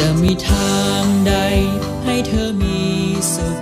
จะมีทางใด ให้เธอมีสุข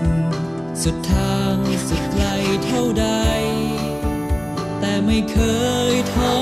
สุดทางสุดไกลเท่าใด แต่ไม่เคยท้อ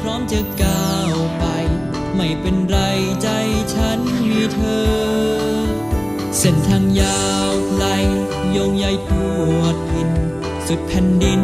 พร้อมจะก้าวไป ไม่เป็นไรใจฉันมีเธอ เส้นทางยาวไกลโยงใยทั่วทิน สุดแผ่นดิน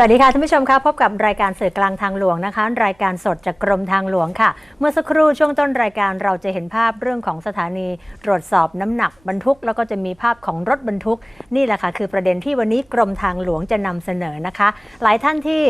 สวัสดีค่ะท่านผู้ชมคะพบกับรายการสื่อกลางทางหลวงนะคะ รายการสดจากกรมทางหลวงค่ะ เมื่อสักครู่ช่วงต้นรายการเราจะเห็นภาพเรื่องของสถานีตรวจสอบน้ำหนักบรรทุก แล้วก็จะมีภาพของรถบรรทุก นี่แหละค่ะคือประเด็นที่วันนี้กรมทางหลวงจะนำเสนอนะคะ หลายท่านที่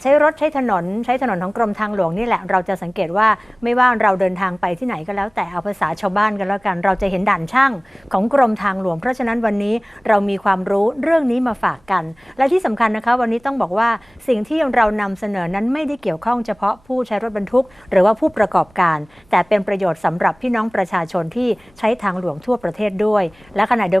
ใช้รถใช้ถนน ใช้ถนนของกรมทางหลวงนี่แหละเราจะสังเกตว่าไม่ว่าเราเดินทางไปที่ไหนก็แล้ว แต่เอาภาษาชาวบ้านกันแล้วกัน เราจะเห็นด่านช่างของกรมทางหลวง เพราะฉะนั้นวันนี้เรามีความรู้เรื่องนี้มาฝากกัน และที่สำคัญนะคะ วันนี้ต้องบอกว่าสิ่งที่เรานำเสนอนั้นไม่ได้เกี่ยวข้องเฉพาะผู้ใช้รถบรรทุก หรือว่าผู้ประกอบการ แต่เป็นประโยชน์สำหรับพี่น้องประชาชนที่ใช้ทางหลวงทั่วประเทศด้วย และขณะเดีย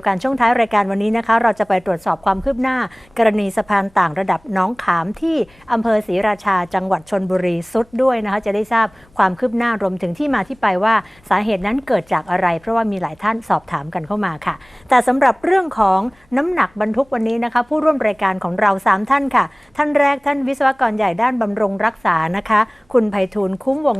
วกันช่วงท้ายรายการวันนี้นะคะ เราจะไปตรวจสอบความคืบหน้า กรณีสะพานต่างระดับน้องขามที่อำเภอศรีราชาจังหวัดชนบุรีสุดด้วยนะคะจะได้ทราบความคืบหน้ารวมถึงที่มาที่ไปว่าสาเหตุนั้นเกิดจากอะไร เพราะว่ามีหลายท่านสอบถามกันเข้ามาค่ะ แต่สำหรับเรื่องของน้ำหนักบรรทุกวันนี้นะคะ ผู้ร่วมรายการของเรา 3 ท่านค่ะท่านแรกท่านวิศวกรใหญ่ด้านบำรุงรักษานะคะ คุณไพฑูรย์คุ้มวง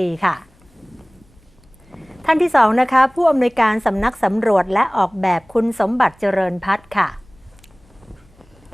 ดีค่ะท่านที่สองนะคะ ผู้อำนวยการสำนักสำรวจและออกแบบคุณสมบัติเจริญพัฒน์ค่ะ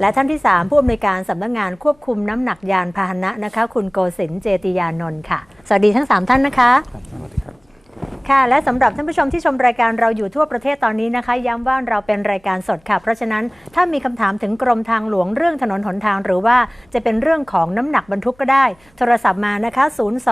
และท่านที่ 3 ผู้อำนวยการสำนักงานควบคุมน้ำหนักยานพาหนะนะคะ คุณโกศินเจติยานนท์ค่ะ สวัสดีทั้ง 3 ท่านนะคะค่ะและสำหรับท่านผู้ชมที่ชมรายการเราอยู่ทั่วประเทศตอนนี้นะคะ ย้ำว่าเราเป็นรายการสดค่ะ เพราะฉะนั้นถ้ามีคำถามถึงกรมทางหลวงเรื่องถนนหนทาง หรือว่าจะเป็นเรื่องของน้ำหนักบรรทุกก็ได้ โทรศัพท์มานะคะ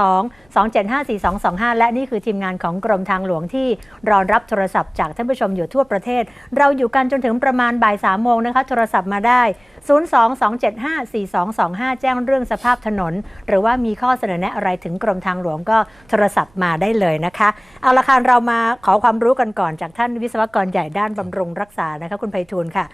02 275 4225 และนี่คือทีมงานของกรมทางหลวงที่รอรับโทรศัพท์จากท่านผู้ชมอยู่ทั่วประเทศ เราอยู่กันจนถึงประมาณบ่ายสามโมงนะคะโทรศัพท์มาได้ 02-275-4225 แจ้งเรื่องสภาพถนน หรือว่ามีข้อเสนอแนะอะไรถึงกรมทางหลวงก็โทรศัพท์มาได้เลยนะคะเอาละค่ะเรามาขอความรู้กันก่อนจากท่านวิศวกรใหญ่ด้านบำรุงรักษานะคะคุณไพฑูรย์ค่ะ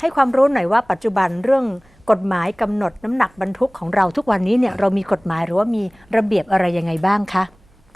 ให้ความรู้หน่อยว่าปัจจุบันเรื่องกฎหมายกำหนดน้ำหนักบรรทุกของเราทุกวันนี้เนี่ยเรามีกฎหมายหรือว่ามีระเบียบอะไรยังไงบ้างคะ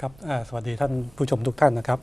ครับอ่าสวัสดีท่านผู้ชมทุกท่านนะครับ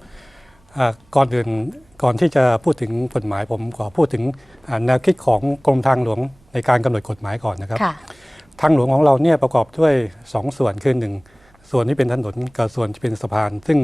อ่าก่อนอื่นก่อนที่จะพูดถึงกฎหมายผมขอพูดถึงอ่าแนวคิดของกรมทางหลวงในการกำหนดกฎหมายก่อนนะครับค่ะทางหลวงของเราเนี่ยประกอบด้วย 2 ส่วนคือหนึ่งส่วนที่เป็นถนนกับส่วนที่เป็นสะพาน ซึ่ง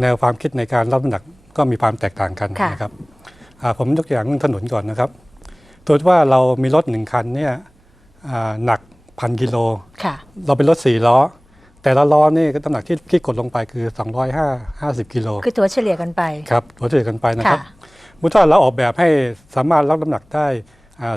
แนวความคิดในการรับน้ำหนักก็มีความแตกต่างกันค่ะ นะครับอ่าผมยกตัวอย่างเรื่องถนนก่อนนะครับตัวที่ว่าเรามีรถหนึ่งคันเนี่ยอ่าหนักพันกิโล ค่ะ เราเป็นรถสี่ล้อ แต่ละล้อนี่ก็น้ำหนักที่ที่กดลงไปคือ 250กิโลคือตัวเฉลี่ยกันไป ครับหัวเฉลี่ยกันไปนะครับค่ะมุติว่าเราออกแบบให้สามารถรับน้ำหนักได้อ่า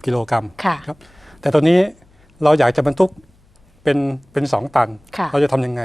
250 กิโลกรัม ค่ะ ครับ แต่ตัวนี้เราอยากจะบรรทุกเป็นเป็นสองตัน ค่ะ เราจะทำยังไง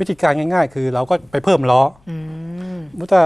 วิธีการง่าย ๆ คือเราก็ไปเพิ่มล้ออืมมุติว่า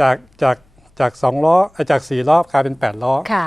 จากจากจากสองล้อเอ่อจากสี่ล้อกลายเป็น 8 ล้อ ค่ะ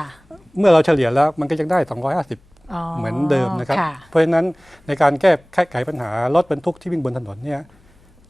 เมื่อเราเฉลี่ยแล้วมันก็ยังได้ 250อ๋อเหมือนเดิมนะครับค่ะเพราะฉะนั้นในการแก้แก้ไขปัญหารถบรรทุกที่วิ่งบนถนนเนี่ย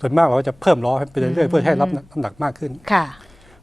ส่วนมากเราจะเพิ่มล้อให้ไปเรื่อยๆเพื่อให้รับน้ำหนักมากขึ้นค่ะ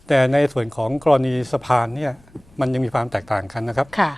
แต่ในส่วนของกรณีสะพานเนี่ยมันยังมีความแตกต่างกันนะครับค่ะ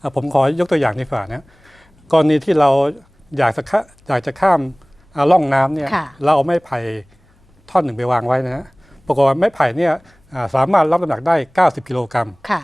อะผมขอยกตัวอย่างในฝานะกรณีที่เราอยากจะข้าอยากจะข้าม อ่าร่องน้ำเนี่ยค่ะเราเอาไม้ไผ่ท่อนหนึ่งไปวางไว้นะฮะปรากฏว่าไม้ไผ่เนี่ยอ่าสามารถรับน้ำหนักได้ 90 กิโลกรัมค่ะ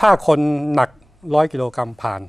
ถ้าคนหนัก100กิโลกรัมผ่าน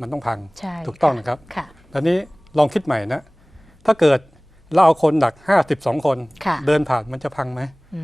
มันต้องพังใช่ถูกต้องนะครับค่ะตอนนี้ลองคิดใหม่นะ ถ้าเกิดเราเอาคนหนัก 52 คนค่ะเดินผ่านมันจะพังไหมอื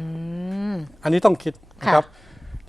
มอันนี้ต้องคิดนะครับ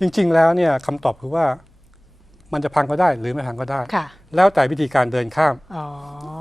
จริง ๆ แล้วเนี่ยคำตอบคือว่า มันจะพังก็ได้หรือไม่พังก็ได้ ค่ะ แล้วแต่วิธีการเดินข้าม อ๋อ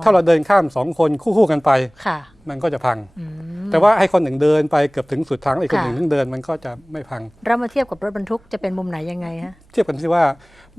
ถ้าเราเดินข้ามสองคนคู่ๆกันไป ค่ะมันก็จะพัง อืม แต่ว่าให้คนหนึ่งเดินไปเกือบถึงสุดทางแล้วอีกคนค่ะ หนึ่งเดินมันก็จะไม่พัง เรามาเทียบกับรถบรรทุกจะเป็นมุมไหนยังไงฮะ เทียบกันสิว่า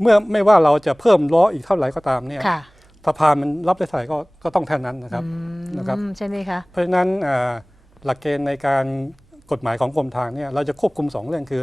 เมื่อไม่ว่าเราจะเพิ่มล้ออีกเท่าไหร่ก็ตามเนี่ยค่ะสะพานมันรับได้เท่าไหร่ก็ก็ต้องเท่านั้นนะครับ อืมนะครับ ใช่ไหมคะ เพราะฉะนั้นอ่าหลักเกณฑ์ในการกฎหมายของกรมทางเนี่ยเราจะควบคุมสองเรื่องคือ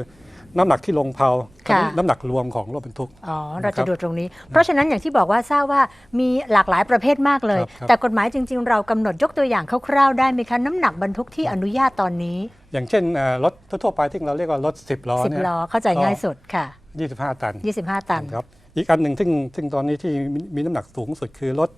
น้ำหนักที่ลงเพลากับค่ะ น้ำหนักรวมของรถบรรทุก อ๋อ เราครัจะบดูตรงนี้ เพราะฉะนั้นอย่างที่บอกว่าทราบว่ามีหลากหลายประเภทมากเลย ครับครับ แต่กฎหมายจริง ๆ เรากำหนดยกตัวอย่างคร่าวๆได้ไหมคะ น้ำหนักบรรทุกที่อนุญาตตอนนี้ อย่างเช่นเอ่อรถทั่วๆไปที่เราเรียกว่ารถ 10 ล้อเนี่ย10 ล้อเข้าใจง่ายสุดค่ะ 25 ตัน25 ตัน ครับอีกอันหนึ่งซึ่งซึ่งตอนนี้ที่มีมีน้ำหนักสูงสุดคือรถ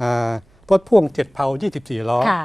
อ่ารถพ่วง7เพลา24 ล้อ ค่ะ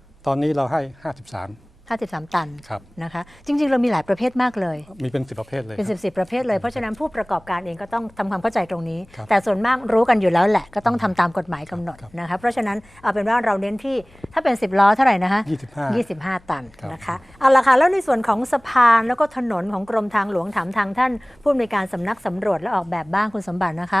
ตอนนี้เราให้ 53 53 ตันครับ นะคะ จริง ๆ เรามีหลายประเภทมากเลย มีเป็น10ประเภทเลยเป็นคสิรับบสิบประเภทเลย เพราะฉะนั้นผู้ประกอบการเองก็ต้องทำความเข้าใจตรงนี้ ครับแต่ส่วนมากรู้กันอยู่แล้วแหละก็ต้องทำตามกฎหมายกำหนดครับ นะคะเพราะฉะนั้นเอาเป็นว่าเราเน้นที่ถ้าเป็น 10 ล้อเท่าไหร่นะคะ25 25 ตันครับ นะคะเอาละค่ะแล้วในส่วนของสะพานแล้วก็ถนนของกรมทางหลวงถามทางท่านผู้อำนวยการสำนักสำรวจและออกแบบบ้างคุณสมบัตินะคะ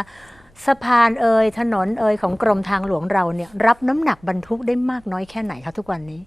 สะพานเอ่ยถนนเอ่ยของกรมทางหลวงเราเนี่ยรับน้ำหนักบรรทุกได้มากน้อยแค่ไหนคะทุกวันนี้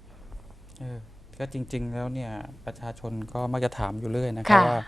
เออ ก็จริง ๆ แล้วเนี่ยประชาชนก็มักจะถามอยู่เรื่อยนะครับค่ะว่า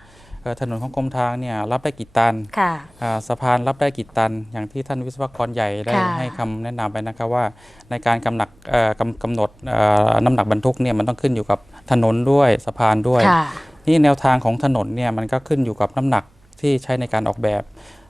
เอ่อถนนของกรมทางเนี่ยรับได้กี่ตันค่ะอ่าสะพานรับได้กี่ตัน อย่างที่ท่านวิศวกรใหญ่ได้ค่ะให้คำแนะนำไปนะครับว่า ในการกำหนักเอ่อกำกำหนดเอ่อน้ำหนักบรรทุกเนี่ยมันต้องขึ้นอยู่กับถนนด้วยสะพานด้วย ค่ะนี่แนวทางของถนนเนี่ยมันก็ขึ้นอยู่กับน้ำหนักที่ใช้ในการออกแบบ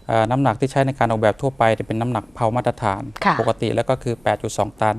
เอ่อน้ำหนักที่ใช้ในการออกแบบทั่วไปเนี่ยเป็นน้ำหนักเผามาตรฐาน ค่ะ ปกติแล้วก็คือ 8.2 ตัน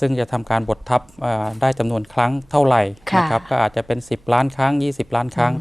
ซึ่งจะทำการบดทับเอ่อได้จำนวนครั้งเท่าไหร่ค่ะนะครับก็อาจจะเป็น 10 ล้านครั้ง 20 ล้านครั้ง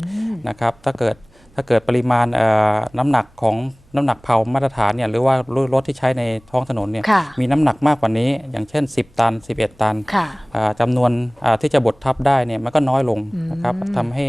นะครับถ้าเกิดถ้าเกิดปริมาณเอ่อน้ำหนักของน้ำหนักเผามาตรฐานเนี่ยหรือว่ารถที่ใช้ในท้องถนนเนี่ยค่ะมีน้ำหนักมากกว่านี้ อย่างเช่น 10 ตัน 11 ตันค่ะอ่าจำนวนอ่าที่จะบดทับได้เนี่ยมันก็น้อยลงนะครับทำให้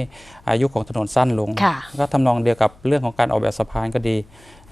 อายุของถนนสั้นลงค่ะก็ทำนองเดียวกับเรื่องของการออกแบบสะพานก็ดี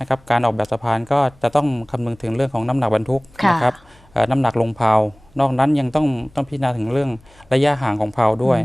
นะครับการออกแบบสะพานก็จะต้องคำนึงถึงเรื่องของน้ำหนักบรรทุกค่ะนะครับเอ่อน้ำหนักลงเพลา นอกนั้นยังต้องต้องพิจารณาถึงเรื่องระยะห่างของเพลาด้วย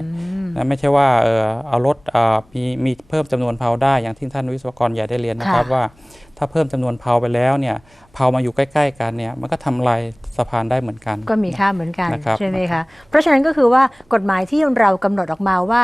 นะไม่ใช่ว่าเออเอารถอ่ามีมีเพิ่มจำนวนเพลาได้อย่างที่ท่านวิศวกรใหญ่ได้เรียนนะครับค่ะว่า ถ้าเพิ่มจำนวนเพลาไปแล้วเนี่ยเพลามาอยู่ใกล้ ๆ กันเนี่ยมันก็ทำลายสะพานได้เหมือนกัน ก็มีค่าเหมือนกันนะครับใช่ไหมคะเพราะฉะนั้นก็คือว่ากฎหมายที่เรากำหนดออกมาว่า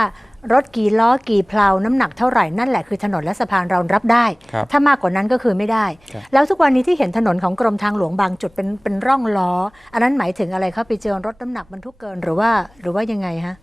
รถกี่ล้อกี่เพลาน้ำหนักเท่าไหร่นั่นแหละคือถนนและสะพานเรารับได้ครับถ้ามากกว่านั้นก็คือไม่ได้ครับแล้วทุกวันนี้ที่เห็นถนนของกรมทางหลวงบางจุดเป็นเป็นร่องล้อ อันนั้นหมายถึงอะไรครับไปเจอรถน้ำหนักบรรทุกเกินหรือว่าหรือว่ายังไงฮะ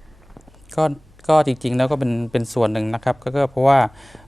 ก็ ก็จริงๆแล้วก็เป็นเป็นส่วนหนึ่งนะครับก็ก็เพราะว่า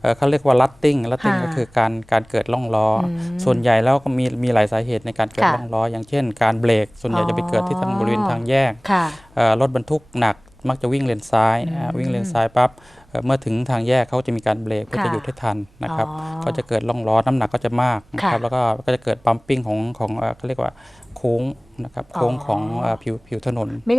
เอ่อเขาเรียกว่าลัตติ้งลัตติ้งค่ะก็คือการการเกิดร่องล้ออมส่วนใหญ่แล้วก็มีมีหลายสาเหตุในการเกิดค่ะร่องล้อ อย่างเช่น การเบรกส่วนใหญ่อ๋อจะไปเกิดที่ทางบริเวณทางแยกค่ะเอ่อรถบรรทุกหนักมักจะวิ่งเลนซ้ายอ่าวิ่งเลนซ้ายปั๊บเอ่อเมื่อถึงทางแยกเขาจะมีการเบรกเพื่อค่ะจะหยุดให้ทันนะครับอ๋อก็จะเกิดร่องล้อน้ำหนักก็จะมากนะครับค่ะแล้วก็ก็จะเกิดปั๊มปิ้งของของเอ่อเขาเรียกว่าโค้ง นะครับโค้งอ๋อของเอ่อผิวผิวถนน ไม่ไ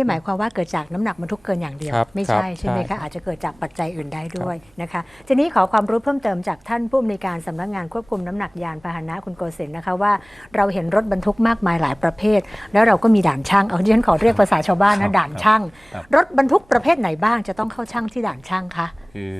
ด้หมายความว่าเกิดจากน้ำหนักบรรทุกเกินอย่างเดียวครับไม่ครับใช่ใช่ไหมใช่ครัคะบอาจจะเกิดจากปัจจัยอื่นได้ด้วยนะคะทีนี้ขอความรู้เพิ่มเติมจากท่านผู้อำนวยการสำนักงานควบคุมน้ำหนักยานพาหนะคุณโกศินทร์นะคะว่าเราเห็นรถบรรทุกมากมายหลายประเภท แล้วเราก็มีด่านช่างเอาที่ฉันขอเรียกภาษาชาวบ้านครันะบด่านช่างครับรถบรรทุกประเภทไหนบ้างจะต้องเข้าช่างที่ด่านช่างคะคือ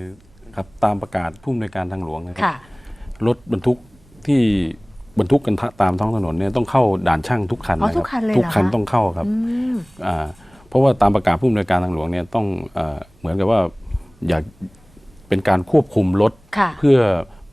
ครับตามประกาศผู้อำนวยการทางหลวงนะครัค่ะรถบรรทุกที่ บรรทุกกันทะตามท้องถนนเนี่ยต้องเข้าด่านช่างทุกคันอ๋อนะทุคกรับคันเลยทุกเหรอคันคะ ต้องเข้าครับอืมอ่าเพราะว่าตามประกาศผู้อำนวยการทางหลวงเนี่ยต้องเอ่อเหมือนกับว่าอยากเป็นการควบคุมรถ ค่ะ เพื่อ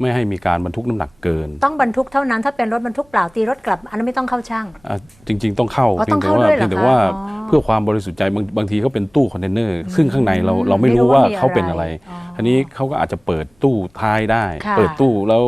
ไม่ให้มีการบรรทุกน้ำหนักเกินต้องบรรทุกเท่านั้นถ้าเป็นรถบรรทุกเปล่าตีรถกลับ อันนั้นไม่ต้องเข้าช่าง อ่าจริง ๆ ต้องเข้าอ๋อเพีต้ยองแต่เข้าว่าด้วยเหรอเพียงแต่คะว่าอ๋อเพื่อความบริสุทธิ์ใจบางบางทีเขาเป็นตู้คอนเทนเนอร์ซึ่งข้างในเราเราไม่ไม่รู้รู้ว่าว่ามีเขาเป็นอะไรอะไรอ๋ออัอันนี้เขาก็อาจจะเปิดตู้ท้ายได้ ค่ะ เปิดตู้แล้ว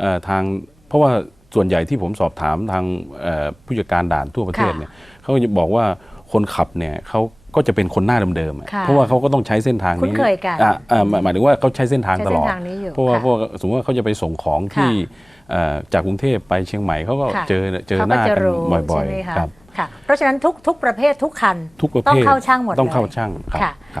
เอ่อทางเพราะว่า ส่วนใหญ่ที่ผมสอบถามทางเอ่อผู้จัดการด่านทั่วประเทศเนี่ยเขาก็จะบอกว่าคนขับเนี่ยเขาก็จะเป็นคนหน้าเดิมๆอะค่ะเพราะว่าเขาก็ต้องใช้เส้นทางคุ้นี้นเคยกันอะอะหมายหมายถึงว่าเขาใช้เส้นทางใช้ตเส้ลนอดทางนี้อยู่เพราะว่าค่ะพวกสมมติว่าเขาจะไปส่งของที่ค่ะเอ่อจากกรุงเทพไปเชียงใหม่เขาก็ค่ะเจอเจอเขาหก็น้าจะกันรู้บ่อยใช่ไหมคะๆครับ ค่ะเพราะฉะนั้นทุกทุกประเภททุกคันทุกประเภทต้องเข้าช่างหมดต้องเข้าเลยช่างครับค่ะครั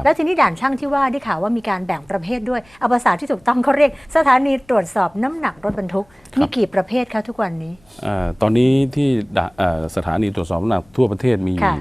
บแล้วทีนี้ด่านช่างที่ว่าได้ข่าวว่ามีการแบ่งประเภทด้วยเอาภาษาที่ถูกต้องเขาเรียกสถานีตรวจสอบน้ำหนักรถบรรทุกมีกี่ประเภทคะทุกวันนี้เอ่อตอนนี้ที่ด่าเอ่อสถานีตรวจสอบน้ำหนักทั่วประเทศมีอยู่ค่ะ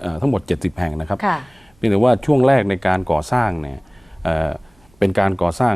เอ่อทั้งหมด 70 แห่งนะครับค่ะเพียงแต่ว่าช่วงแรกในการก่อสร้างเนี่ยเอ่อเป็นการก่อสร้าง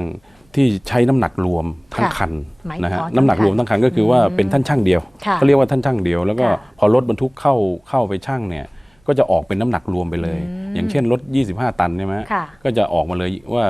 ที่ใช้น้ำหนักรวมทั้งค่ะคันหมายนะฮะอ๋อทั้งน้ำหนักคันรวมทั้งคันก็คือว่าเป็นท่านช่างเดียวค่ะเขาเรียกว่าท่านช่างเดียว แล้วก็ค่ะพอรถบรรทุกเข้าเข้าไปช่างเนี่ยก็จะออกเป็นน้ำหนักรวมไปเลย อย่างเช่นรถ 25 ตันใช่ไหมค่ะก็จะออกมาเลยว่า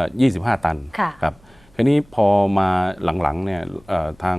25 ตันค่ะครับทีนี้พอมาหลังๆเนี่ยเอ่อทาง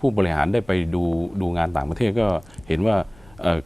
ผู้บริหารได้ไปดูดูงานต่างประเทศก็เห็นว่าเอ่อ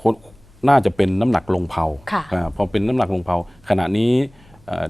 คนน่าจะเป็นน้ำหนักลงเผาค่ะอ่าพอเป็นน้ำหนักลงเผาขณะนี้เอ่อ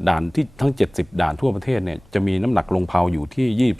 ด่านที่ทั้ง 70 ด่านทั่วประเทศเนี่ยจะมีน้ำหนักลงเพาอยู่ที่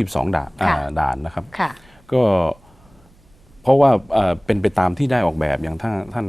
22 22 ด่านอ่าค่ะด่านนะครับ ค่ะ ก็เพราะว่าเอ่อเป็นไปตามที่ได้ออกแบบอย่างท่านท่าน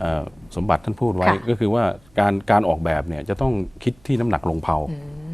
เอ่อสมบัติท่านพูดไว้ ค่ะ ก็คือว่าการการออกแบบเนี่ยจะต้องคิดที่น้ำหนักลงเพา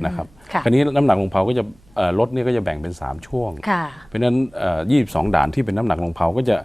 นะครับค่ะ คราวนี้น้ำหนักลงเพาก็จะเอ่อรถเนี่ยก็จะแบ่งเป็น 3 ช่วง ค่ะ เพราะฉะนั้นเอ่อ22 ด่านที่เป็นน้ำหนักลงเพาก็จะ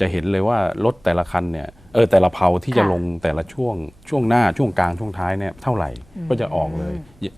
จะเห็นเลยว่ารถแต่ละคันเนี่ยเออแต่ละเพาที่จะค่ะลงแต่ละช่วงช่วงหน้าช่วงกลางช่วงท้ายเนี่ยเท่าไหร่ก็จะออกเลย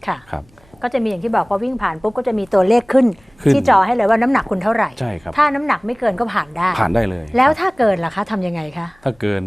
ค่ะครับก็จะมีอย่างที่บอกว่าวิ่งผ่านปุ๊บก็จะมีตัวเลขขึ้นขึ้นที่จอให้เลยว่าน้ำหนักคุณเท่าไหร่ใช่ครับถ้าน้ำหนักไม่เกินก็ผ่านได้ผ่านได้เลย แล้วครับถ้าเกินล่ะคะทำยังไงคะถ้าเกิน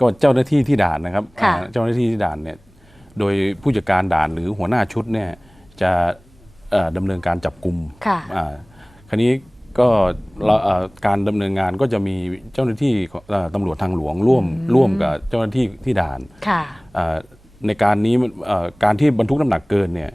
ก็เจ้าหน้าที่ที่ด่านนะครับค่ะอ่าเจ้าหน้าที่ที่ด่านเนี่ยโดยผู้จัดการด่านหรือหัวหน้าชุดเนี่ยจะเอ่อดำเนินการจับกลุ่มค่ะอ่าคราวนี้ ก็เราเอ่อการดำเนินงานก็จะมีเจ้าหน้าที่ของเอ่อตำรวจทางหลวงร่วมร่วมกับเจ้าหน้าที่ที่ด่าน ค่ะอ่าในการนี้มันเอ่อการที่บรรทุกน้ำหนักเกินเนี่ย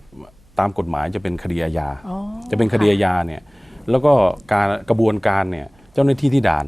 ตามกฎหมายจะเป็นคดีอาญาอ๋อจะเป็นคดีอาญาเนี่ยแล้วก็การกระบวนการเนี่ยเจ้าหน้าที่ที่ด่าน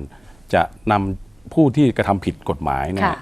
จะนำผู้ที่กระทำผิดกฎหมายเนี่ยค่ะ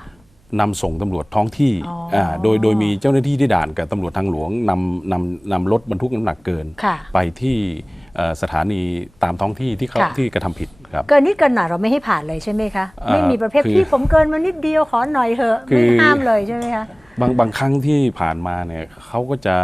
นำส่งตำรวจท้องที่อ๋ออ่าโดยโดยมีเจ้าหน้าที่ที่ด่านกับตำรวจทางหลวงนำนำนำรถบรรทุกน้ำหนักเกิน ค่ะ ไปที่เอ่อ สถานีตามท้องที่ที่เขาค่ะ ที่กระทำผิดครับ เกินนิดเกินหน่อยเราไม่ให้ผ่านเลยใช่ไหมคะ เอ่อไม่มีประเภทคือพี่ผมเกินมานิดเดียวขอหน่อยเถอะคือ ไม่ห้ามเลยใช่ไหมคะ บางบางครั้งที่ผ่านมาเนี่ยเขาก็จะ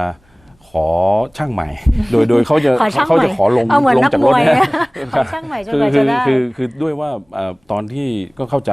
ขอช่างใหม่ โดยโดยเขาจะขอช่างเขาใหม่จะขอลงเอาเหมือนลงนักจากมรถวยเนี่ยขอช่างใหม่จนคืกว่าคืจะได้คือคือด้วยว่าเอ่อตอนที่ก็เข้าใจ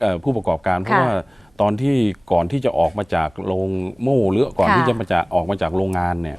เอ่อผู้ประกอบการเพราะค่ะว่าตอนที่ก่อนที่จะออกมาจากโรงโม่หรือก่อนค่ะที่จะมาจากออกมาจากโรงงานเนี่ย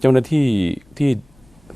เจ้าหน้าที่ที่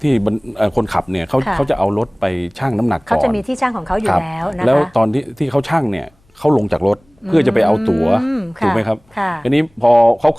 ที่บรรเอ่อคนขับเนี่ยเขาค่ะ เขาจะเอารถไปชั่งน้ำหนักก่อนเขาจะมีที่ช่างของเขาอยู่ครับแล้วนะคะแล้วตอนที่ที่เขาชั่งเนี่ยเขาลงจากรถเพื่อจะไปเอาตั๋วอืมถูกไหมครับค่ะ ทีนี้พอเขา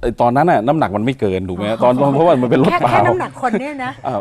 ไอ้ตอนนั้นน่ะน้ำหนักมันไม่เกินถูกไหมตอนตอนเพราะว่ามันเป็นรถแค่เปล่า แค่น้ำหนักคนเนี่ยนะ อ่า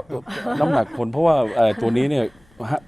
น้ำหนักคนเพราะว่าเอ่อตัวนี้เนี่ย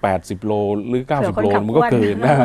แปดสิบโลหรือ เผื่อ90คนโลขับมันก็อ้วนเกินนะ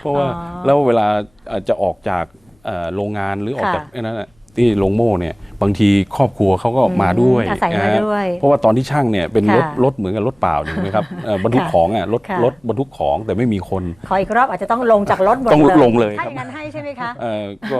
เพราะว่าอ๋อแล้วเวลาเอ่อจะออกจากเอ่อโรงงานหรือออกค่ะ จากไอ้นั้นน่ะ ที่โรงโม่เนี่ยบางทีครอบครัวเขาก็อืมมาด้วยอาศัยมานะฮะด้วย เพราะว่าตอนที่ช่างเนี่ยเป็นรถค่ะรถเหมือนกับรถเปล่าถูกไหมครับเอ่อบรรทุกค่ะของอะรถค่ะรถบรรทุกของแต่ไม่มีคน ขออีกรอบอาจจะต้องลงจากรถหมดต้องเลยลงเลยถ้าครับอย่างนั้นให้ใช่ไหมคะเอ่อก็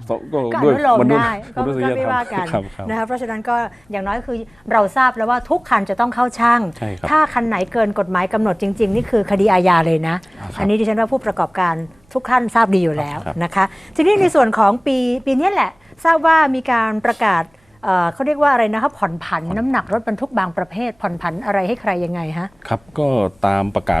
ก็ก็อด้วยนุโลมมนุษย์ได้ก็มนุษก็ยธรไม่รมว่ากันครับครับนะคะเพราะฉะนั้นก็อย่างน้อยคือเราทราบแล้วว่าทุกคันจะต้องเข้าช่างใช่ครับถ้าคันไหนเกินกฎหมายกำหนดจริง ๆ นี่คือคดีอาญาเลยนะครับอันนี้ดิฉันว่าผู้ประกอบการทุกท่านทราบดีอยู่แล้วครับนะคะ ทีนี้ในส่วนของปีปีนี้แหละ ทราบว่ามีการประกาศเอ่อเขาเรียกว่าอะไรนะครับผ่อนผันน้ำหนักรถบรรทุกบางประเภท ผ่อนผันอะไรให้ใครยังไงฮะ ครับก็ตามประกาศ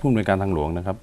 ผู้อำนวยการทางหลวงนะครับ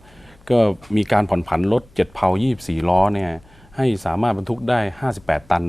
ก็มีการผ่อนผันรถ7เพา24 ล้อเนี่ยให้สามารถบรรทุกได้ 58 ตัน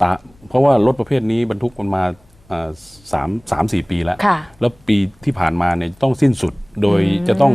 ตาเพราะว่ารถประเภทนี้บรรทุกมันมาเอ่อสามสามสี่ปีแล้ว ค่ะ แล้วปีที่ผ่านมาเนี่ยต้องสิ้นสุดโดยจะต้อง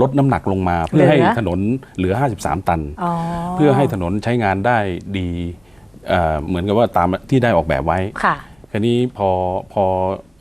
ลดน้ำหนักลงมา เพื่อให้เหลือถนนเหลือ 53 ตัน อ๋อ เพื่อให้ถนนใช้งานได้ดี เอ่อเหมือนกับว่าตามที่ได้ออกแบบไว้ค่ะคราวนี้พอพอ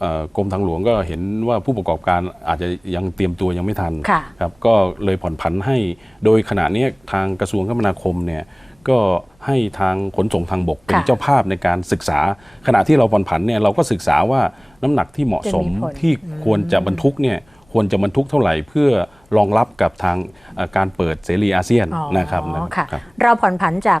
เอ่อกรมทางหลวงก็เห็นว่าผู้ประกอบการอาจจะยังเตรียมตัวยังไม่ทันค่ะครับก็เลยผ่อนผันให้โดยขณะเนี้ยทางกระทรวงคมนาคมเนี่ยก็ให้ทางขนส่งทางบกเป็นค่ะเจ้าภาพในการศึกษา ขณะที่เราผ่อนผันเนี่ยเราก็ศึกษาว่าน้ำหนักที่เหมาะสมจะมีผลที่ควรจะบรรทุกเนี่ยควรจะบรรทุกเท่าไหร่เพื่อรองรับกับทางเอ่อการเปิดเสรีอาเซียนอ๋อนะครับค่ะครับเราผ่อนผันจาก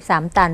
53 ตัน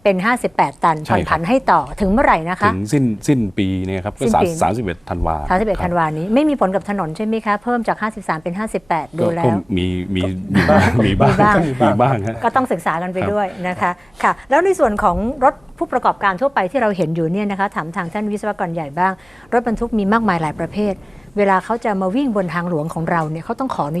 เป็น 58 ตันใช่ผ่อนครับผันให้ต่อถึงเมื่อไหร่นะคะ ถึงสิ้นสิ้นปีเนี่ยครับก็สิ้นสามปีสามสิบเอ็ดธันวา31ธันวานี้ ไม่มีผลกับถนนใช่ไหมคะ เพิ่มจาก 53 เป็น 58 ดูก็แล้ก็วมีมีมีบ้างมีบ้างมีบ้างมีบ้างฮะก็ต้องศึกษากันไปครับด้วยนะคะค่ะ แล้วในส่วนของรถผู้ประกอบการทั่วไปที่เราเห็นอยู่เนี่ยนะคะถามทางท่านวิศวกรใหญ่บ้าง รถบรรทุกมีมากมายหลายประเภท เวลาเขาจะมาวิ่งบนทางหลวงของเราเนี่ยเขาต้องขออนุ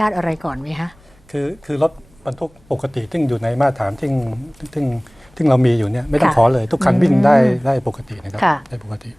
ญาตอะไรก่อนไหมคะคือคือรถบรรทุกปกติซึ่งอยู่ในมาตรฐานที่ที่ ที่เรามีอยู่เนี่ยไม่ต้องค่ะขอเลยทุกคันวิ่งได้ได้ปกตินะครับค่ะได้ปกติ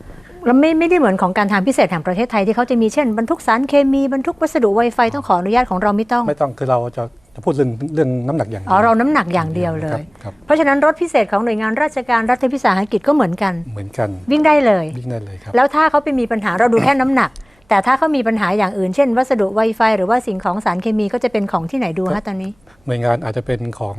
แล้วไม่ไม่ได้เหมือนของการทางพิเศษแห่งประเทศไทยที่เขาจะมีเช่นบรรทุกสารเคมีบรรทุกวัสดุ Wi-Fi ต้องขออนุญาตของเราไม่ต้อง ไม่ต้องคือเราจะจะพูดเรื่องเรื่องน้ำหนักอย่างดียวอ๋อเราน้ำหนักอย่างเดียวเลยครับเพราะฉะนั้นรถพิเศษของหน่วยงานราชการรัฐวิสาหกิจก็เหมือนกันเหมือนกันวิ่งได้เลยวิ่งได้เลยครับแล้วถ้าเขาไปมีปัญหาเราดูแค่น้ำหนัก แต่ถ้าเขามีปัญหาอย่างอื่น เช่น วัสดุ Wi-Fi หรือว่าสิ่งของสารเคมีก็จะเป็นของที่ไหนดูครัฮะบตอนนี้ หน่วยงานอาจจะเป็นของ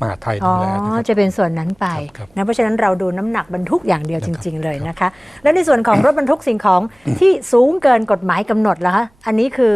มหาดไทยอ๋ดูอแลนะครับจะเป็นส่วนนั้นไปครับนะเพราะฉะนั้นเราดูน้ำหนักบรรทุกอย่างเดียวคจรับริง ๆ เลยนะคะ แล้วในส่วนของรถบรรทุกสิ่งของที่สูงเกินกฎหมายกำหนดแล้วคะอันนี้คือ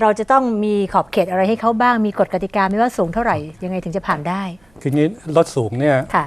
เราจะต้องมีขอบเขตอะไรให้เขาบ้าง มีกฎกติกาไหมว่าสูงเท่าไหร่ยังไงถึงจะผ่านได้ คืองี้รถสูงเนี่ยค่ะ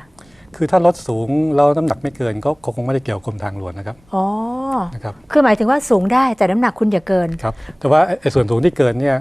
คือถ้ารถสูงแล้วน้ำหนักไม่เกินก็คงไม่ได้เกี่ยวกับกรมทางหลวงนะครับอ๋อนะครับคือหมายถึงว่าสูงได้แต่น้ำหนักคุณอย่าเกินครับแต่ว่าไอ้ไอ้ส่วนสูงที่เกินเนี่ย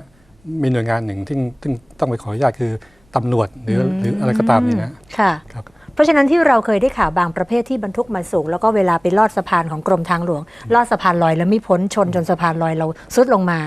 มีหน่วยงานหนึ่งที่ที่ต้องไปขออนุญาตคือ ตำรวจหรือหรืออะไรก็ตามนี่นะค่ะครับเพราะฉะนั้นที่เราเคยได้ข่าวบางประเภทที่บรรทุกมาสูง แล้วก็เวลาไปลอดสะพานของกรมทางหลวง ลอดสะพานลอยแล้วไม่พ้นชนจนสะพานลอยเราซุดลงมา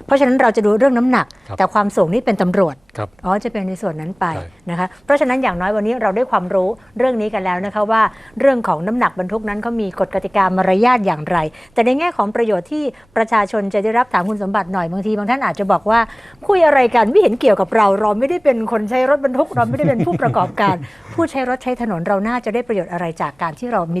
เพราะฉะนั้นเราจะดูเรื่องน้ำหนักครับแต่ความสูงนี่เป็นตำรวจครับ อ๋อจะเป็นในส่วนนั้นไปใช่นะคะ เพราะฉะนั้นอย่างน้อยวันนี้เราได้ความรู้เรื่องนี้กันแล้วนะคะว่าเรื่องของน้ำหนักบรรทุกนั้นเขามีกฎกติกามารยาทอย่างไร แต่ในแง่ของประโยชน์ที่ประชาชนจะได้รับถามคุณสมบัติหน่อยบางทีบางท่านอาจจะบอกว่าคุยอะไรกันไม่เห็นเกี่ยวกับเราเราไม่ได้เป็นคนใช้รถบรรทุกเราไม่ได้เป็นผู้ประกอบการ ผู้ใช้รถใช้ถนนเราน่าจะได้ประโยชน์อะไรจากการที่เรามี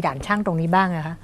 ด่านช่างตรงนี้บ้างอะคะ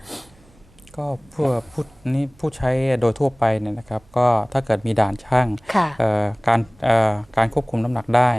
ก็ผู้ผู้นี่ผู้ใช้โดยทั่วไปเนี่ยนะครับก็ถ้าเกิดมีด่านช่างค่ะเอ่อการเอ่อการควบคุมน้ำหนักได้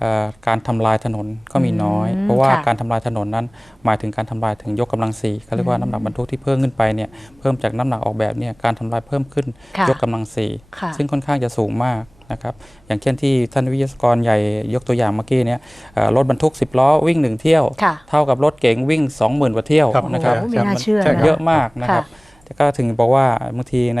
เอ่อการทำลายถนนก็มีน้อยอืมเพราะว่าค่ะการทำลายถนนนั้น หมายถึงการทำลายถึงยกกำลังสี่เขาเรียกว่าน้ำหนักบรรทุกที่เพิ่มขึ้นไปเนี่ยเพิ่มจากน้ำหนักออกแบบเนี่ยการทำลายเพิ่มขึ้นค่ะยกกำลังสี่ค่ะซึ่งค่อนข้างจะสูงมาก นะครับอย่างเช่นที่ท่านวิทยากรใหญ่ยกตัวอย่างเมื่อกี้เนี่ยเอ่อรถบรรทุก 10 ล้อวิ่ง 1 เที่ยวค่ะเท่ากับรถเก๋งวิ่ง 20,000กว่าเที่ยวครับนะครับโอ้ไม่น่าเชื่อใช่นะเยอะมากนะครับค่ะแต่ก็ถึงบอกว่าบางทีใน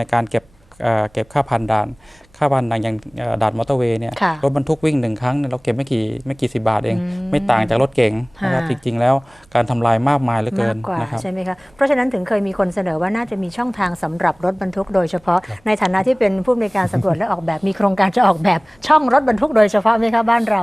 การเก็บ เอ่อเก็บค่าพันด่าน ค่าพันด่านอย่างเอ่อด่านมอเตอร์เวย์เนี่ยค่ะรถบรรทุกวิ่งหนึ่งครั้งเนี่ยเราเก็บไม่กี่ไม่กี่สิบบาทเองอืมไม่ต่างจากรถเก๋งนะครับค่ะจริงๆ แล้วการทำลายมากมายเหลือเกิมานกกว่านะครับใช่ไหมคะเพราะฉะนั้นถึงเคยมีคนเสนอว่าน่าจะมีช่องทางสำหรับรถบรรทุกโดยเฉพาะ ในฐานะที่เป็นผู้อำนวยการสำรวจและออกแบบมีโครงการจะออกแบบช่องรถบรรทุกโดยเฉพาะไหมคะบ้านเรา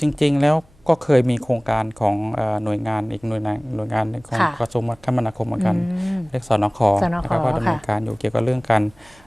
จริง ๆ แล้ว ก็เคยมีโครงการของเอ่อหน่วยงานอีกหน่วยงานหน่วยงานหนึ่งของค่ะกระทรวงคมนาคมเหมือนกันอืมเรียกสนคสนคนะครับว่าดำเนินค่ะการอยู่เกี่ยวกับเรื่องการ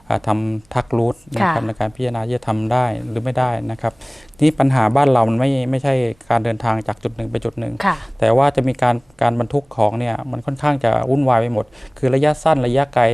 เอ่อทำทักรูทนะครับค่ะในการพิจารณาที่จะทำได้หรือไม่ได้นะครับนี่ปัญหาบ้านเรามันไม่ไม่ใช่การเดินทางจากจุดหนึ่งไปจุดหนึ่งค่ะแต่ว่าจะมีการการบรรทุกของเนี่ยมันค่อนข้างจะวุ่นวายไปหมด คือระยะสั้นระยะไกล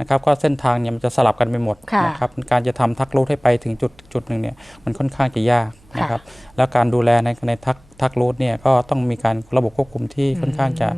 นะครับก็เส้นทางเนี่ยมันจะสลับกันไปหมดค่ะนะครับการจะทำทักรูทให้ไปถึงจุดจุดหนึ่งเนี่ยมันค่อนข้างจะยากนะครับแล้วการดูแลในในทักทักรูทเนี่ยก็ต้องมีการระบบควบคุมที่ค่อนข้างจะ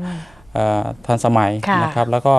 เอ่อทันสมัยค่ะนะครับแล้วก็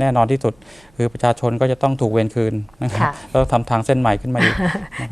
แน่นอนที่สุด คือประชาชนก็จะต้องถูกเวรคืนนะครับค่ะแล้วทำทางเส้นใหม่ขึ้นมาอีก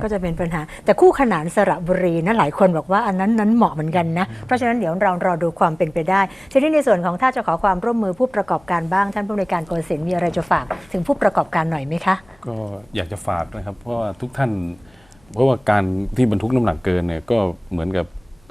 ก็จะเป็นปัญหา แต่คู่ขนานสระบุรีนะหลายคนบอกว่าอันนั้นนั้นเหมาะเหมือนกันนะเพราะฉะนั้นเดี๋ยวเรารอดูความเป็นไปได้ทีนี้ในส่วนของถ้าจะขอความร่วมมือผู้ประกอบการบ้างท่านผู้อำนวยการโกศินทร์มีอะไรจะฝากถึงผู้ประกอบการหน่อยไหมคะ ก็อยากจะฝากนะครับ เพราะว่าทุกท่าน เพราะว่าการที่บรรทุกน้ำหนักเกินเนี่ยก็เหมือนกับ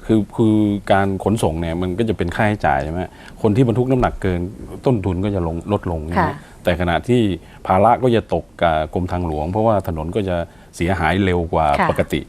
คือคือการขนส่งเนี่ยมันก็จะเป็นค่าใช้จ่ายใช่ไหมคนที่บรรทุกน้ำหนักเกินต้นทุนก็จะลงลดลงใช่ไหมค่ะแต่ขณะที่ภาระก็จะตกกับกรมทางหลวง เพราะว่าถนนก็จะเสียหายเร็วกว่าค่ะปกติ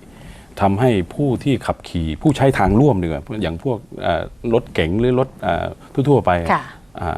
ทำให้ผู้ที่ขับขี่ผู้ใช้ทางร่วมดีกว่าอย่างพวกเอ่อรถเก๋งหรือรถเอ่อทั่วๆไปค่ะอ่า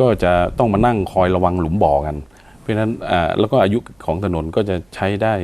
ก็จะต้องมานั่งคอยระวังหลุมบ่อกัน เพราะฉะนั้นอ่าแล้วก็อายุของถนนก็จะใช้ได้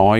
น้อย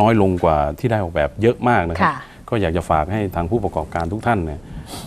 น้อยลงกว่าที่ได้ออกแบบเยอะมากนะครับค่ะ ก็อยากจะฝากให้ทางผู้ประกอบการทุกท่านเนี่ย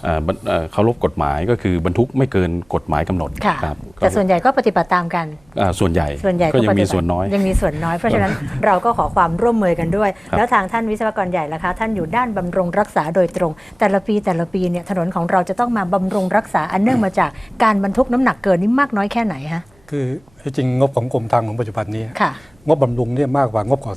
เอ่อบันเอ่อเคารพกฎหมายก็คือบรรทุกไม่เกินกฎหมายกำหนดค่ะครับแต่ส่วนใหญ่ก็ปฏิบัติตามกันอ่าส่วนใหญ่ส่วนใหญ่ก็ยังปฏิมีบัติส่วนน้อยยังมีส่วนน้อยเพราะฉะนั้นเราก็ขอความร่วมมือกันด้วยครับแล้วทางท่านวิศวกรใหญ่ล่ะคะท่านอยู่ด้านบำรุงรักษาโดยตรง แต่ละปีแต่ละปีเนี่ยถนนของเราจะต้องมาบำรุงรักษาอันเนื่องมาจากการบรรทุกน้ำหนักเกินนี่มากน้อยแค่ไหนฮะคือ จริงๆงบของกรมทางหลวงปัจจุบันนี้ ค่ะ งบบำรุงเนี่ยมากกว่างบก่อ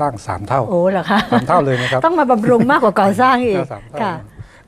สร้าง 3 เท่าโอ้เหรอคะสามเท่าเลยนะครับต้องมาบำรุงมากกว่าก่อสร้างอีกสามเท่าค่ะ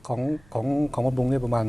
ของของของบำรุงเนี่ยประมาณ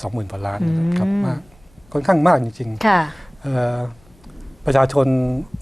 สองหมื่นกว่าล้านอืมครับมากค่อนข้างมากจริงค่ะ ๆเอ่อประชาชน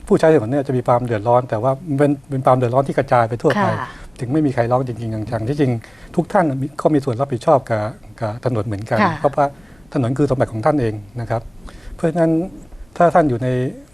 ผู้ใช้ถนนเนี่ยจะมีความเดือดร้อน แต่ว่าเป็นเป็นความเดือดร้อนที่กระจายไปทั่วไป ค่ะ ถึงไม่มีใครร้องจริงๆจังๆที่จริงทุกท่านมีก็มีส่วนรับผิดชอบกับกับถนนเหมือนกัน ค่ะ เพราะว่าถนนคือสมบัติของท่านเองนะครับ เพราะฉะนั้น ถ้าท่านอยู่ใน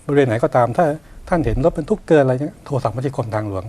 บริเวณไหนก็ตาม ถ้าท่านเห็นรถบรรทุกเกินอะไรเนี่ยโทรศัพท์มาที่กรมทางหลวง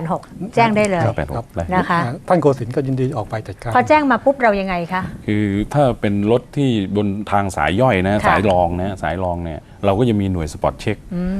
1586 แจ้งได้เลยครับแปดหกได้นะคะ ท่านโกศินทร์ก็ยินดีออกไปจัดการพอแจ้งมาปุ๊บเรายังไงคะคือถ้าเป็นรถที่บนทางสายย่อยนะค่ะสายรองนะสายรองเนี่ยเราก็จะมีหน่วยสปอตเช็ค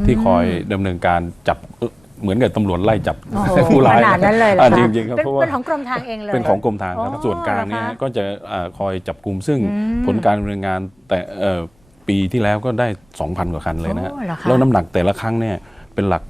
ที่คอยดำเนินการจับเอ่อเหมือนกับตำรวจไล่จับโอ้โหผู้ร้ายขนาดนั้นเลยเหรออ่าคะจริงๆครับเป็นเพราะว่าเป็นของกรมทางเองเลยเป็นของกรมทางครับอ๋อส่วนกลางเนี่ยเหรอคะก็จะอ่าคอยจับกลุ่มซึ่งอืมผลการดำเนินงานแต่เอ่อ ปีที่แล้วก็ได้ 2,000 กว่าคันเลยนะฮะโอ้เหรอคะ แล้วน้ำหนักแต่ละครั้งเนี่ยเป็นหลัก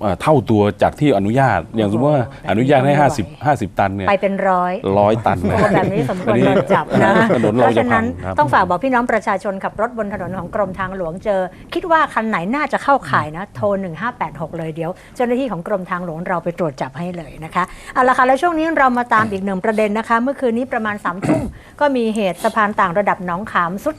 เอ่อเท่าตัวจากที่อนุญาต อย่างสมมติว่าโอ้โหอนุญาตให้แบบนี้50 50 ตันเนี่ยไปเป็นร้อยร้อยตันโอ้นะโหแบบนี้สมควรโดนจับนะถนนเพเราราะจะฉะพันั้งนครับต้องฝากบอกพี่น้องประชาชนขับรถบนถนนของกรมทางหลวงเจอ คิดว่าคันไหนน่าจะเข้าข่ายนะโทร 1586 เลยเดี๋ยว เจ้าหน้าที่ของกรมทางหลวงเราไปตรวจจับให้เลยนะคะเอาละค่ะแล้วช่วงนี้เรามาตามอีกหนึ่งประเด็นนะคะ เมื่อคืนนี้ประมาณ3ามทุ่มก็มีเหตุสะพานต่างระดับหนองขามสุด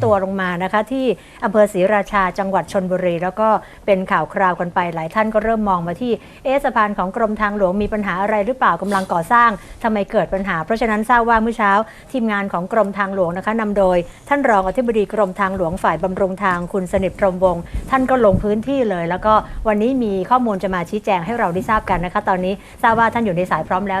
ตัวลงมานะคะ ที่อำเภอศรีราชาจังหวัดชนบุรี แล้วก็เป็นข่าวคราวกันไปหลายท่านก็เริ่มมองมาที่เอสะพานของกรมทางหลวงมีปัญหาอะไรหรือเปล่ากำลังก่อสร้างทำไมเกิดปัญหา เพราะฉะนั้นทราบว่าเมื่อเช้า ทีมงานของกรมทางหลวงนะคะนำโดย ท่านรองอธิบดีกรมทางหลวงฝ่ายบำรุงทางคุณสนิทพรหมวงศ์ท่านก็ลงพื้นที่เลย แล้วก็วันนี้มีข้อมูลจะมาชี้แจงให้เราได้ทราบกันนะคะ ตอนนี้ทราบว่าท่านอยู่ในสายพร้อมแล้ว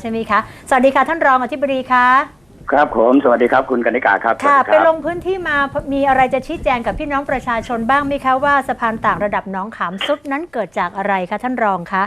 ใช่ไหมคะสวัสดีค่ะท่านรองอธิบดีคะ ครับผมสวัสดีครับคุณกนิกาครับค่ะสวัสไปดีครับ ลงพื้นที่มามีอะไรจะชี้แจงกับพี่น้องประชาชนบ้างไหมคะว่าสะพานต่างระดับหน้องขามซุดนั้นเกิดจากอะไรคะท่านรองคะ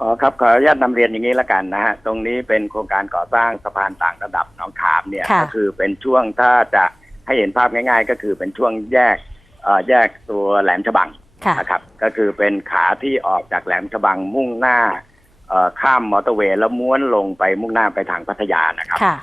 อ๋อครับขออนุญาตนำเรียนอย่างนี้ละกันนะฮะตรงนี้เป็นโครงการก่อสร้างสะพานต่างระดับหนองขามเนี่ยค่ะ ก็คือเป็นช่วงถ้าจะให้เห็นภาพง่าย ๆ ก็คือเป็นช่วงแยกเอ่อแยกตัวแหลมฉบังค่ะ นะครับก็คือเป็นขาที่ออกจากแหลมฉบังมุ่งหน้าเอ่อข้ามมอเตอร์เวย์แล้วม้วนลงไปมุ่งหน้าไปทางพัทยานะครับ ค่ะ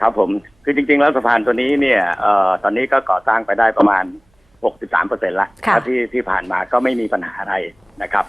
ครับผมคือจริง ๆ แล้วสะพานตัวนี้เนี่ยเอ่อตอนนี้ก็ก่อสร้างไปได้ประมาณ 63เปอร์เซ็นต์ละค่ะแล้วที่ที่ผ่านมาก็ไม่มีปัญหาอะไรนะครับ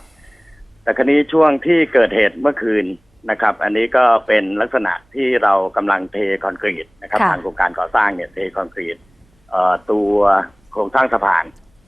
แต่คราวนี้ช่วงที่เกิดเหตุเมื่อคืนนะครับ อันนี้ก็เป็นลักษณะที่เรากำลังเทคอนกรีตนะครับค่ะ ทางโครงการก่อสร้างเนี่ยเทคอนกรีตเอ่อตัวโครงสร้างสะพาน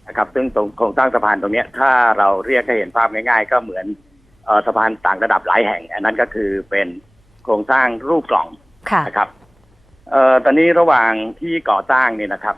นะครับ ซึ่งตรงโครงสร้างสะพานตรงเนี้ยถ้าเราเรียกให้เห็นภาพง่าย ๆ ก็เหมือนเอ่อสะพานต่างระดับหลายแห่ง อันนั้นก็คือเป็นโครงสร้างรูปกล่อง ค่ะ นะครับ เอ่อตอนนี้ระหว่างที่ก่อสร้างเนี่ยนะครับ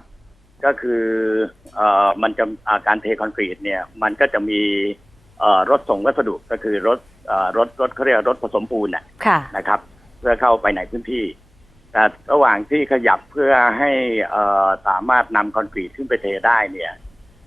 ก็คือเอ่อมันจะอ่าการเทคอนกรีตเนี่ย มันก็จะมีเอ่อรถส่งวัสดุก็คือรถเอ่อรถรถเขาเรียกรถผสมปูนน่ะค่ะ นะครับ เพื่อเข้าไปในพื้นที่ แต่ระหว่างที่ขยับเพื่อให้เอ่อสามารถนำคอนกรีตขึ้นไปเทได้เนี่ย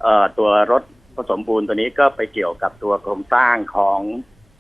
เอ่อตัวรถผสมปูนตัวนี้ก็ไปเกี่ยวกับตัวโครงสร้างของ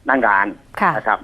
นั่งร้าน ค่ะ นะครับ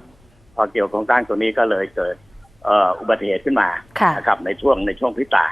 พอเกี่ยวโครงสร้างตัวนี้ก็เลยเกิดเอ่ออุบัติเหตุขึ้นมาค่ะนะครับ ในช่วงในช่วงพริบตา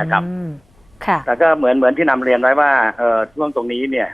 นะครับ อืมค่ะ แต่ก็เหมือนเหมือนที่นำเรียนไว้ว่าเอ่อช่วงตรงนี้เนี่ย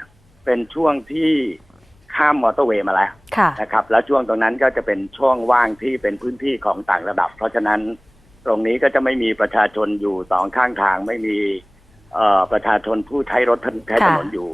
เป็นช่วงที่ข้ามมอเตอร์เวย์มาแล้วค่ะ นะครับ แล้วช่วงตรงนั้นก็จะเป็นช่วงว่างที่เป็นพื้นที่ของต่างระดับ เพราะฉะนั้นตรงนี้ก็จะไม่มีประชาชนอยู่สองข้างทางไม่มีเอ่อประชาชนผู้ใช้รถใช้ถนนค่ะ อยู่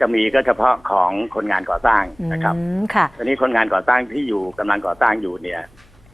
จะมีก็เฉพาะของคนงานก่อสร้างนะครับอืมค่ะ ตอนนี้คนงานก่อสร้างที่อยู่กำลังก่อสร้างอยู่เนี่ย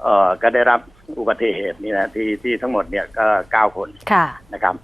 เอ่อก็ได้รับอุบัติเหตุนี่นะที่ที่ทั้งหมดเนี่ยก็เก้าคนค่ะ นะครับ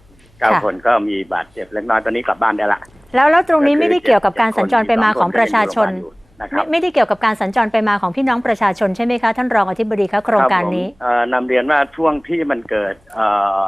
เก้าค่ะ คนก็มีบาดเจ็บเล็กน้อยตอนนี้กลับบ้านได้ละแล้วแล้วตรงนี้ก็คือไม่ได้เกี่ยวกับการสัญจรไปมาของประชาชนสองคก็ยังอยู่โรงพยาบาลอยู่นะคไม่รับไม่ได้เกี่ยวกับการสัญจรไปมาของพี่น้องประชาชนใช่ไหมคะท่านรองอธิบดีคะโครงการนี้ บผมเอ่อนำเรียนว่าช่วงที่มันเกิดเอ่อ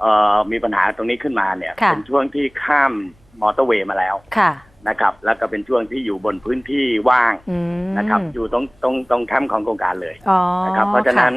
เอ่อมีปัญหาตรงนี้ขึ้นมาเนี่ยค่ะ เป็นช่วงที่ข้ามมอเตอร์เวย์มาแล้ว ค่ะ นะครับ แล้วก็เป็นช่วงที่อยู่บนพื้นที่ว่างอืมนะครับ อยู่ตรงตรงตรงแคมป์ของโครงการเลยอ๋อนะครับ เพราะฉะนั้น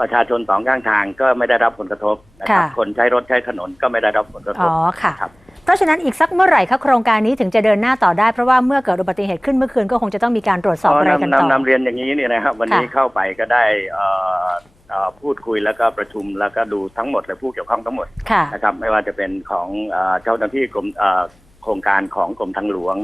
ประชาชนสองข้างทางก็ไม่ได้รับผลกระทบนะครับค่ะคนใช้รถใช้ถนนก็ไม่ได้รับผลกระทอ๋บอค่ะครับเพราะฉะนั้นอีกสักเมื่อไหร่คะโครงการนี้ถึงจะเดินหน้าต่อได้ เพราะว่าเมื่อเกิดอุบัติเหตุขึ้นเมื่อคืนก็คงจะต้องมีการตรวจสอบอะไรกันนำต่อนำนำเรียนอย่างนี้เนี่ยนะครับ วันนี้ค่ะเข้าไปก็ได้เอ่อเอ่อพูดคุยแล้วก็ประชุมแล้วก็ดูทั้งหมดเลยผู้เกี่ยวข้องทั้งหมดค่ะนะครับไม่ว่าจะเป็นของเอ่อเจ้าหน้าที่กรมเอ่อโครงการของกรมทางหลวง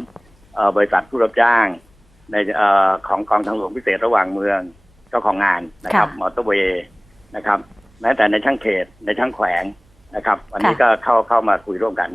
เอ่อบริษัทผู้รับจ้าง ในเอ่อของกองทางหลวงพิเศษระหว่างเมืองเจ้าของงานนะครับค่ะมอเตอร์เวย์นะครับ แม้แต่ในช่างเขตในช่างแขวงนะครับวันนี้ค่ะก็เข้าเข้ามาคุยร่วมกัน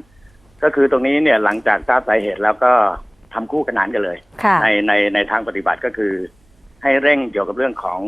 ก็คือตรงนี้เนี่ยหลังจากทราบสาเหตุแล้วก็ทำคู่ขนานกันเลยค่ะในในในทางปฏิบัติก็คือ ให้เร่งเกี่ยวกับเรื่องของ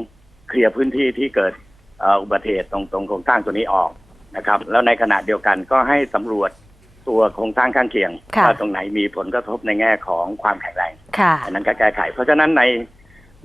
เคลียร์พื้นที่ที่เกิดเอ่ออุบัติเหตุตรงตรงโครงสร้างตัวนี้ออกนะครับ แล้วในขณะเดียวกันก็ให้สำรวจ ตัวโครงสร้างข้างเคียงค่ะ ว่าตรงไหนมีผลกระทบในแง่ของความแข็งแรงค่ะอันนั้นก็แก้ไข เพราะฉะนั้นใน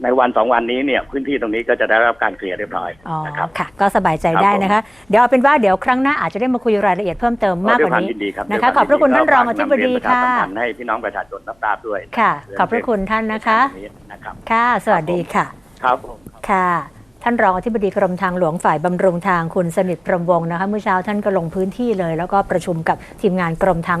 ในวันสองวันนี้เนี่ยพื้นที่ตรงนี้ก็จะได้รับการเคลียร์เรียบร้อยอ๋อนะครับ ค่ะ ก็สบายใจครับได้ผมนะคะ เดี๋ยวเอาเป็นว่าเดี๋ยวครั้งหน้าอาจจะได้มาคุยรายละเอียดเพิ่มเติมมากกว่านี้ ด้วยควยินดีครับนะคะด้วยวามขอบพระคุณยิท่านรองอธิบดีก็ฝากนำเรียนประชาค่ะสัมพันธ์ให้พี่น้องประชาชนรับทราบด้วยค่ะเงขอบพระคุณท่านนะคะ เรื่องนะครับ ค่ะ สวัสดีค่ะ ครับผม ค่ะ ท่านรองอธิบดีกรมทางหลวงฝ่ายบำรุงทางคุณสนิทพรหมวงศ์นะคะเมื่อเช้าท่านก็ลงพื้นที่เลย แล้วก็ประชุมกับทีมงานกรมทาง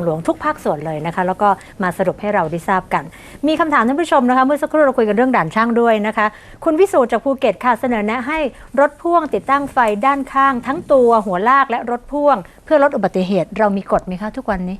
หลวงทุกภาคส่วนเลยนะคะ แล้วก็มาสรุปให้เราได้ทราบกัน มีคำถามท่านผู้ชมนะคะ เมื่อสักครู่เราคุยกันเรื่องด่านช่างด้วยนะคะ คุณวิสูตรจากภูเก็ตค่ะเสนอแนะให้รถพ่วงติดตั้งไฟด้านข้าง ทั้งตัวหัวลากและรถพ่วง เพื่อลดอุบัติเหตุเรามีกฎไหมคะทุกวันนี้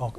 ออก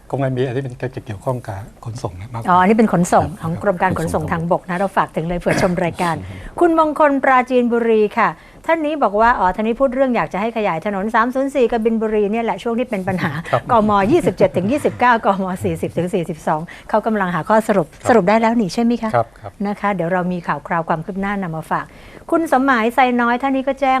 คงไม่มีอันนี้เป็นจะเกี่ยวข้องกับขนส่งนะมากกอ๋อว่าอันนี้เป็นขนส่งครับของกรมการขนส่งขนส่งทางบกนะ เราฝากถึงเลยเผื่อชมรายการ คุณมงคลปราจีนบุรีค่ะ ท่านนี้บอกว่า อ๋อ ท่านนี้พูดเรื่องอยากจะให้ขยายถนน 304กับบินบุรีเนี่ยแหละช่วงที่เป็นปัญหากม 27ถึง29 กม 40ถึง42 เขากำลังหาข้อสรุปสรุปได้แล้วนี่ใช่ไหมคะครับครับนะคะ เดี๋ยวเรามีข่าวคราวความคืบหน้านำมาฝาก คุณสมหมายไซน้อยท่านนี้ก็แจ้ง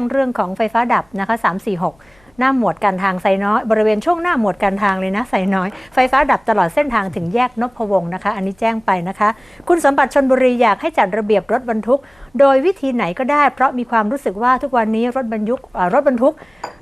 เรื่องของไฟฟ้าดับนะคะ346 หน้าหมวดการทางไซน้อย บริเวณช่วงหน้าหมวดการทางเลยนะไซน้อย ไฟฟ้าดับตลอดเส้นทางถึงแยกนพวงศ์นะคะ อันนี้แจ้งไปนะคะ คุณสมบัติชนบุรีอยากให้จัดระเบียบรถบรรทุก โดยวิธีไหนก็ได้ เพราะมีความรู้สึกว่าทุกวันนี้รถบรรทุกเอ่อรถบรรทุก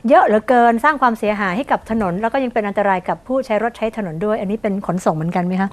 เยอะเหลือเกินสร้างความเสียหายให้กับถนน แล้วก็ยังเป็นอันตรายกับผู้ใช้รถใช้ถนนด้วย อันนี้เป็นขนส่งเหมือนกันไหมคะ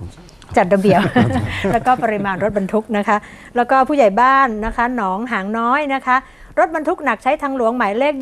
จัดระเบียบ แล้วก็ปริมาณรถบรรทุกนะคะ แล้วก็ผู้ใหญ่บ้านนะคะ หนองหางน้อยนะคะ รถบรรทุกหนักใช้ทางหลวงหมายเลข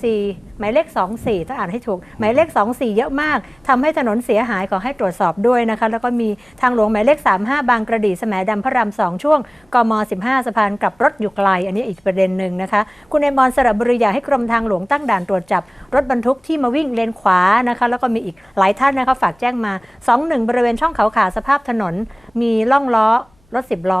24 หมายเลข 24 ถ้าอ่านให้ถูก หมายเลข 24 เยอะมากทำให้ถนนเสียหายขอให้ตรวจสอบด้วยนะคะ แล้วก็มีทางหลวงหมายเลข 35 บางกระดีแสมดำพระราม2ช่วงกม 15 สะพานกลับรถอยู่ไกล อันนี้อีกประเด็นหนึ่งนะคะ คุณเอมอนสระบุรีอยากให้กรมทางหลวงตั้งด่านตรวจจับ รถบรรทุกที่มาวิ่งเลนขวานะคะ แล้วก็มีอีกหลายท่านนะคะฝากแจ้งมา 2-1 บริเวณช่องเขาขาสภาพถนนมีล่องล้อ รถสิบล้อ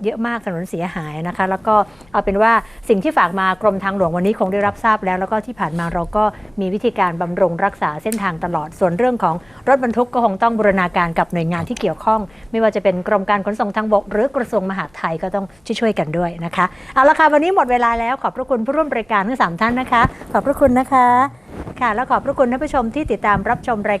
เยอะมากถนนเสียหายนะคะ แล้วก็เอาเป็นว่าสิ่งที่ฝากมากรมทางหลวงวันนี้คงได้รับทราบแล้ว แล้วก็ที่ผ่านมาเราก็มีวิธีการบำรุงรักษาเส้นทางตลอดส่วนเรื่องของรถบรรทุกก็คงต้องบูรณาการกับหน่วยงานที่เกี่ยวข้อง ไม่ว่าจะเป็นกรมการขนส่งทางบก หรือกระทรวงมหาดไทยก็ต้องช่วยๆกันด้วยนะคะเอาละค่ะวันนี้หมดเวลาแล้วขอบพระคุณผู้ร่วมรายการทั้งสามท่านนะคะ ขอบพระคุณนะคะ ค่ะ แล้วขอบพระคุณท่านผู้ชมที่ติดตามรับชมราย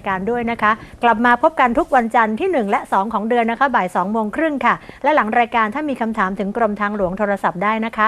การด้วยนะคะ กลับมาพบกันทุกวันจันทร์ที่ 1 และ 2 ของเดือนนะคะบ่าย2โมงครึ่งค่ะ และหลังรายการถ้ามีคำถามถึงกรมทางหลวงโทรศัพท์ได้นะคะ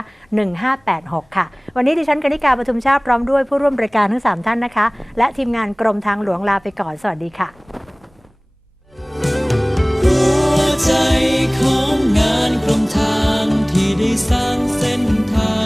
1586 ค่ะ วันนี้ดิฉันกนิกาปทุมชาติพร้อมด้วยผู้ร่วมรายการทั้ง 3 ท่านนะคะ และทีมงานกรมทางหลวงลาไปก่อนสวัสดีค่ะหัวใจของงานกรมทางที่ได้สร้างเส้นทาง